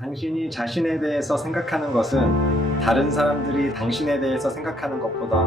당신이 자신에 대해서 생각하는 것은 다른 사람들이 당신에 대해서 생각하는 것보다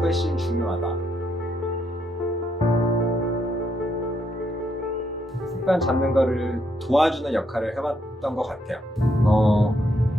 훨씬 중요하다. 습관 잡는 거를 도와주는 역할을 해봤던 것 같아요. 어,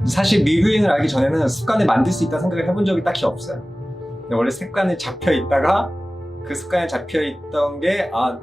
사실 미국인을 알기 전에는 습관을 만들 수 있다 생각을 해본 적이 딱히 없어요. 원래 습관에 잡혀 있다가 그 습관에 잡혀 있던 게 아,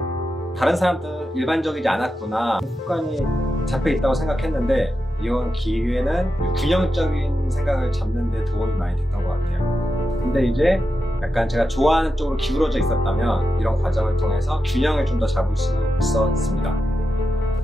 다른 사람들은 일반적이지 않았구나. 습관이 잡혀 있다고 생각했는데 이번 기회는 균형적인 생각을 잡는 데 도움이 많이 됐던 것 같아요. 근데 이제 약간 제가 좋아하는 쪽으로 기울어져 있었다면 이런 과정을 통해서 균형을 좀 더 잡을 수 있었습니다.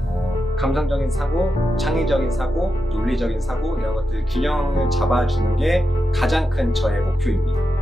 어, 감성적인 사고, 창의적인 사고, 논리적인 사고 이런 것들 균형을 잡아주는 게 가장 큰 저의 목표입니다.